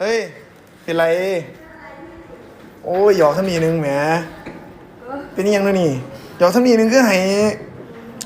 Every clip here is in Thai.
เฮ้ย เป็นไร โอ้ยหยอกทำนีนึงแหม เป็นอิหยังเนาะนี่หยอกทำนีนึงคือให้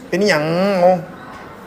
เป็นอิหยังโอ้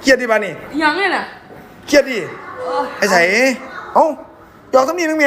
เครียดดิบ้านี่ยังไงน่ะเครียดดิไอ้ใส่เอ้าหยอกทำนีนึงแหม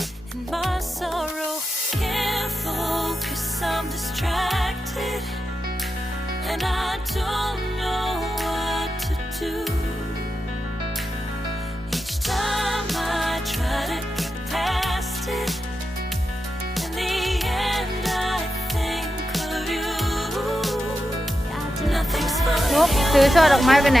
นกซื้อช่อดอกไม้ไปไหน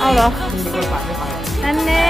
เอาเหรอนั่นแน่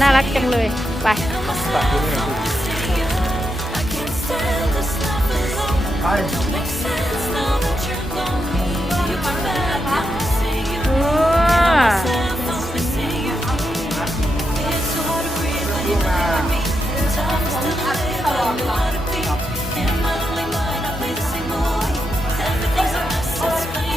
น่ารักจังเลย ไป I can't stand this life alone. ไป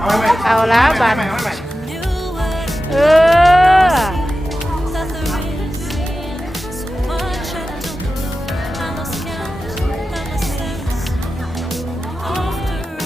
เอาไหมเอาละบัตรเอาไหม Knew what เออ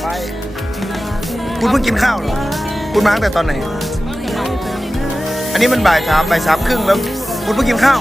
ไปคุณเพิ่งกินข้าวเหรอ คุณมาตั้งแต่ตอนไหน อันนี้มันบ่ายสามบ่ายสามครึ่งแล้ว คุณเพิ่งกินข้าว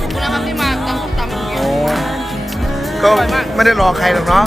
ขอบคุณนะครับที่มาตำตำอย่างเงี้ยโอ้ก็ไม่ได้รอใครหรอกเนาะ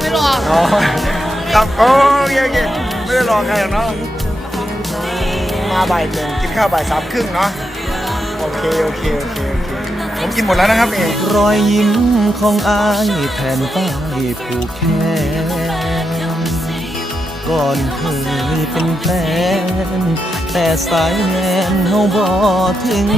ไม่รออ๋อครับโอเคโอเคไม่ได้รอใครหรอกเนาะมาบ่ายหนึ่งกินข้าวบ่ายสามครึ่งเนาะโอเคโอเคโอเคโอเคผมกินหมดแล้วนะครับนี่รอยยิ้มของอายแทนป้ายผูกแขนก่อนเคยเป็นแฟน แต่สายแนนเฮาบ่ถึง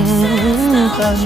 กัน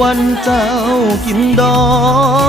วันเจ้ากินดอ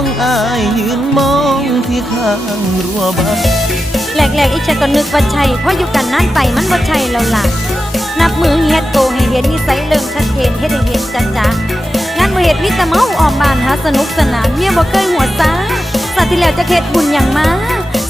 งอายยืนมองที่ข้างรั้วบ้านแหลกๆอีฉันก็นึกว่าใช่เพราะอยู่กันนานไปมันบ่ใช่แล้วล่ะ นับมือเฮ็ดโตให้เห็นนิสัยเริ่มชัดเจนเฮ็ดให้เห็นจ้าจ้างานบ่เฮ็ดมีแต่เมาออมบ้านหาสนุกสนานเมียบ่เคยหัวซาสัตว์ที่แล้วจะเฮ็ดบุญอย่างมา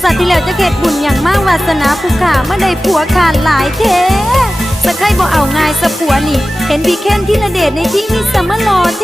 สัตว์ที่แล้วจะเฮ็ดบุญอย่างมากวาสนาผู้ขาเมื่อได้ผัวขาดหลายเทสะใครบ่เอาง่ายสะผัวนี่ เห็นพี่แค้นที่ระเดชในที่นี่สมรอเท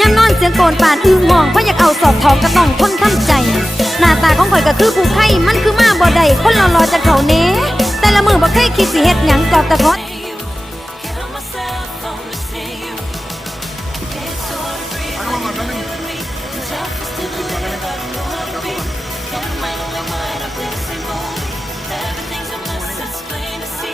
ยามนอนเสียงโกนป่านอื้อมองเพราะอยากเอาศอกทองก็ต้องทนทำใจ หน้าตาของข่อยก็คือผู้ไข่มันคือมาบ่ได้คนรอๆจากเขาเน้แต่ละมือบ่เคยคิดสิเฮ็ดหยังตอบแต่ขอ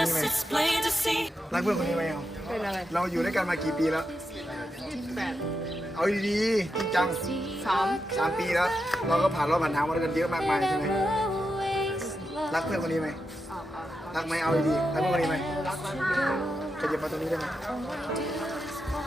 Everything's a mess, it's plain to see. รักเพื่อนคนนี้ไหมเอาเป็นอะไรเราอยู่ด้วยกันมากี่ปีแล้ว แปดเอาดีๆจริงจังสามสามปีแล้ว เราก็ผ่านรอบผ่านทางมาด้วยกันเยอะมากมายใช่ไหมรักเพื่อนคนนี้ไหมรักไหมเอาดีๆรักเพื่อนคนนี้ไหมขยับมาตรงนี้ได้ไหม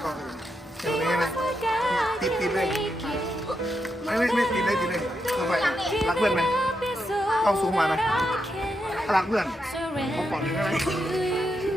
ก็ขยับตรงนี้ได้ไหมติดติดเลยไม่ไม่ไม่ติดเลยติดเลยลงไปรักเพื่อนไหม เอาสูงมาไหมรักเพื่อน เขาก่อนได้ไหม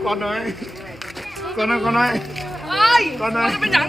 ก่อนหน่อยก่อนหน่อยก่อนหน่อยไอ้ยก่อนหน่อยมันเป็นหยัง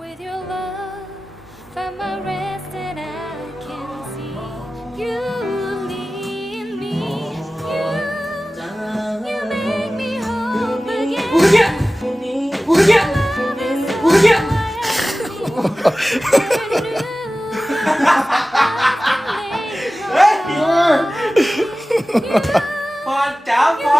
With your love, find my rest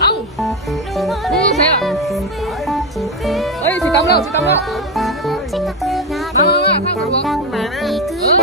ăn ngu thế à ơi chị tắm đâu chị tắm đâu mà mà mà sao không mẹ ừ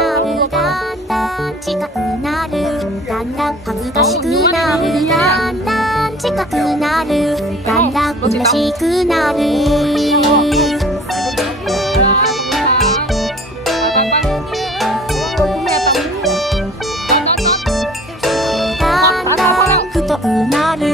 うなる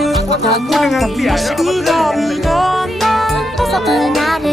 だんだん恥ずかしくなるだんだん近くなる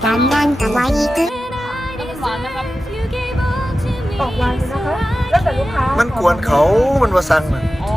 だんだん虚しくなる だんだん太くなるだんだん寂しくなるだんだん細くなるだんだん可愛く มันกวนเขามันว่าสั่งน่ะ อ๋อ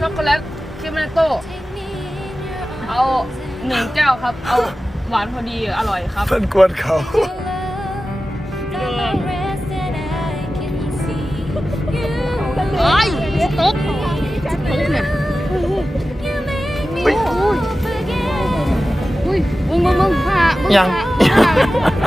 ช็อกโกแลตครีมเมนโต้ เอาหนึ่งแก้วครับ เอาหวานพอดีอร่อยครับ มันกวนเขา เ ยัง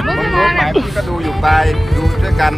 มึงเบิ่งพารูปหมพี่ก็ดูอยู่ไปดูด้วยกัน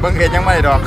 เบิ่งเห็นยังไม่ดอก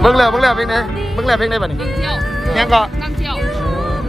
เบิ่งแล้วเบิ่งแล้วเพลงไหนเบิ่งแล้วเพลงไหนบัดนี้นั่งเที่ยวยังก็นั่งเที่ยว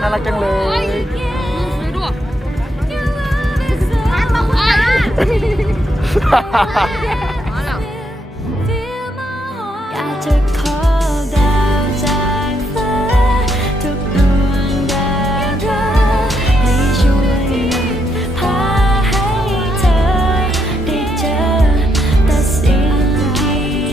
น่ารักจังเลเฮ้ยยมึงซื้อด้วย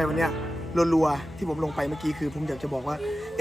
ไปวันเนี้ยรัวๆที่ผมลงไปเมื่อกี้คือผมอยากจะบอกว่า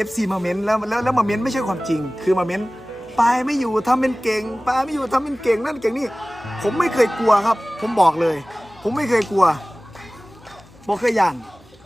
FC มาเม้นแล้วแล้วแล้วมาเม้นไม่ใช่ความจริง คือมาเม้นปายไม่อยู่ทำเป็นเก่งปายไม่อยู่ทำเป็นเก่งนั่นเก่งนี่ผมไม่เคยกลัวครับ ผมบอกเลย ผมไม่เคยกลัวบอกเคยย่าน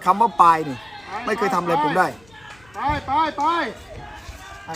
คำว่าปายนี่ไม่เคยทำอะไรผมได้ไปไปไป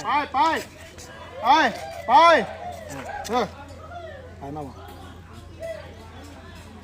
ไปไปไปไปเออไปมากกว่า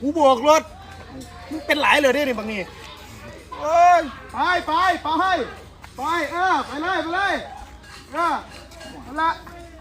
กูบอกรถมึงเป็นหลายเลยเนี่ยนี่บางนี่ เอ้ยไปไปไปไปเออไปเลยไปเลยเออนั่นละ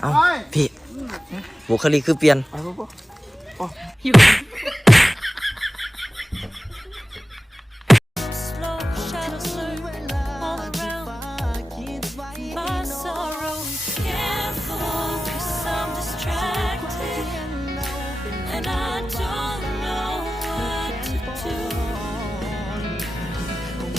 เอ้าไปพี่บุคลิกคือเปลี่ยน ไปปุ๊บปุ๊บ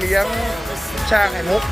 เลี้ยงชาไข่มุก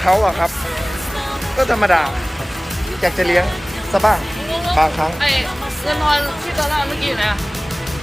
เขาอะครับ ก็ธรรมดาอยากจะเลี้ยงซะบ้าง บางครั้ง ไอ้เงินทอนที่ตัวเราเมื่อกี้อยู่ไหนอะ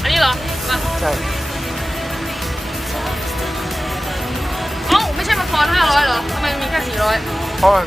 อันนี้เหรอมาใช่เอ้าไม่ใช่มาทอนห้าร้อยเหรอทำไมมีแค่สี่ร้อยเพราะว่า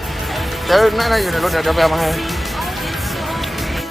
เดี๋ยวน่าอยู่ในรถเดี๋ยวเดี๋ยวไปเอามาให้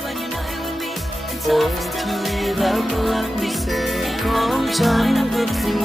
When you're not here with me, and โอ้ที่รักพลังพิเศษของฉันก็คือ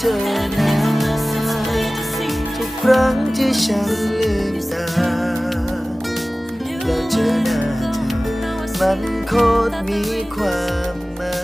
เธอนะ ทุกครั้งที่ฉันลืมตา แล้วเจอหน้าเธอ มันโคตรมีความหมา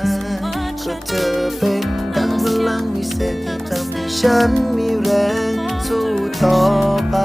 ยก็เธอเป็นดังพลังวิเศษที่ทำให้ฉันมีแรงสู้ต่อไป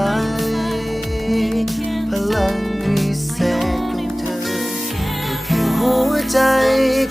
พลังวิเศษของเธอก็คือหัวใจ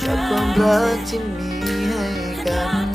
กับความรักที่มีให้กัน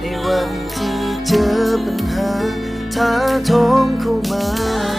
ในวันที่เจอปัญญหา ท้าโถมเข้ามา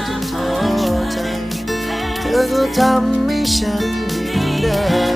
จนท้อใจ เธอก็ทำให้ฉันยิ้มได้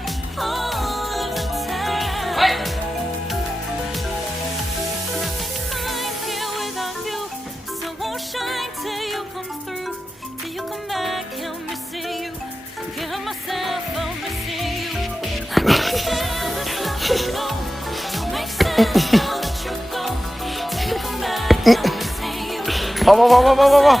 Ó, ó, ó, ó, ó, ó.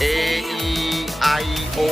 E, I, I, O.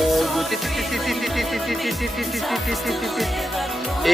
E,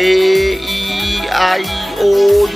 I, I, O.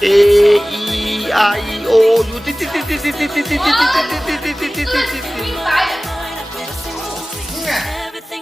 E, I, I, O.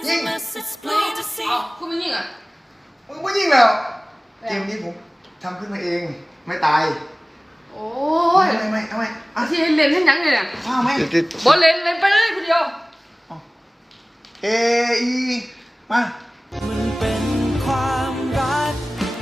Menina. Menina. Ó, com menina. ม่ยิงอะมึงไม่ยิงแล้ว เกมนี้ผมทำขึ้นมาเอง ไม่ตาย โอ้ไม่ยไม่ไม่เอาไม่อาที่ให้เล่นให้หยังเนี่ยข้าวไหมบอลเล่นเล่นไปเลยคนเดียว A E มา มันเป็นความรัก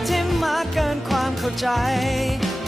ที่มากเกินความเข้าใจ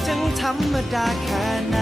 ถึงธรรมดาแค่ไหน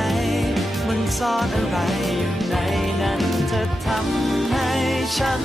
มันซ่อนอะไรอยู่ในนั้นจะทำให้ฉัน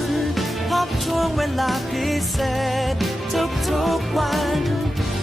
พบช่วงเวลาพิเศษ ทุกๆวัน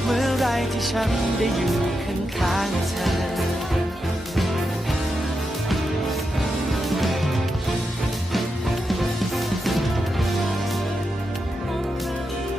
เมื่อไรที่ฉันได้อยู่ข้างๆเธอ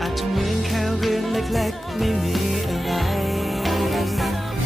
อาจจะเหมือนแค่เรื่องเล็กๆ ไม่มีอะไร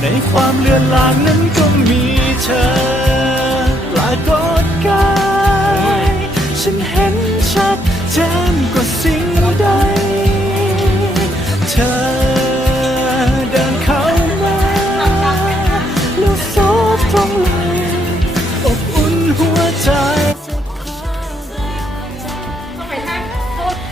ในความเลือนลางนั้นก็มีเธอปรากฏกาย ฉันเห็นชัดเจน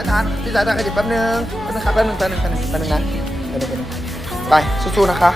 ายสายทานพี่สายทานขยิบแป๊บนึงแป๊บนึงครับแป๊บนึงแป๊บนึงแป๊บนึงแป๊บนึงนะแป๊บนึงแป๊บนึงไปสู้ๆนะคะ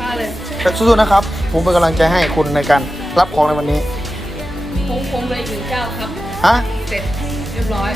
มาเลยสู้ๆนะครับ ผมเป็นกำลังใจให้คุณในการรับของในวันนี้ผมผมเลยหนึ่งเก้าครับฮะเสร็จเรียบร้อย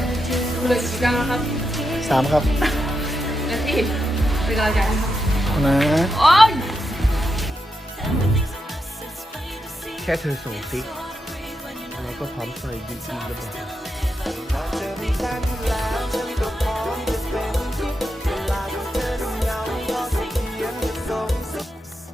เหลยกี่เก้าแล้วครับสามครับนาทีเป็นกำลังใจให้ครับนะโอ้ยแค่เธอส่งซิกเราก็พร้อมใส่ยิงยิงระเบิด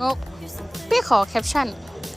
งกพี่ขอแคปชั่น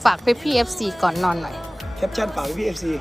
ฝากพี่พี่เอฟซีก่อนนอนหน่อย แคปชั่นฝากพี่เอฟซี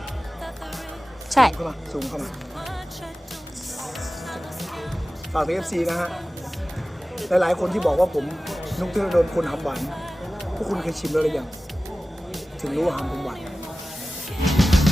ใช่เข้ามาซูมเข้ามาฝากพี่เอฟซีนะฮะหลายๆคนที่บอกว่าผมนุกเทอโดนคนหำหวานพวกคุณเคยชิมแล้วหรือยัง ถึงรู้ว่าหำผมหวาน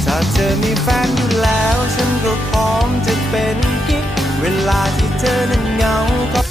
ถ้าเธอมีแฟนอยู่แล้ว ฉันก็พร้อมจะเป็นกิ๊ก เวลาที่เธอนั้นเหงาก็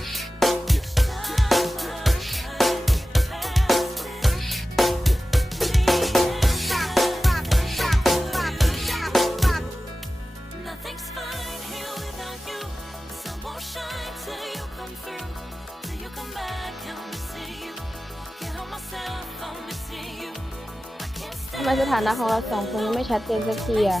ำไมสถานะของเราสองคนยังไม่ชัดเจนสักทีอะ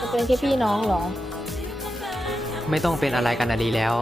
จะเป็นแค่พี่น้องเหรอ ไม่ต้องเป็นอะไรกันอะดีแล้ว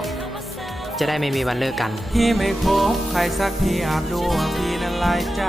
จะได้ไม่มีวันเลิกกัน พี่ไม่คบใครสักทีอาจดูว่าพี่นั้นหลายใจ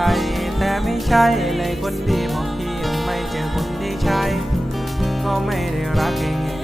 แต่ไม่ใช่เลยคนดีบอกพี่ยังไม่เจอคนที่ใช่ ก็ไม่ได้รักเอง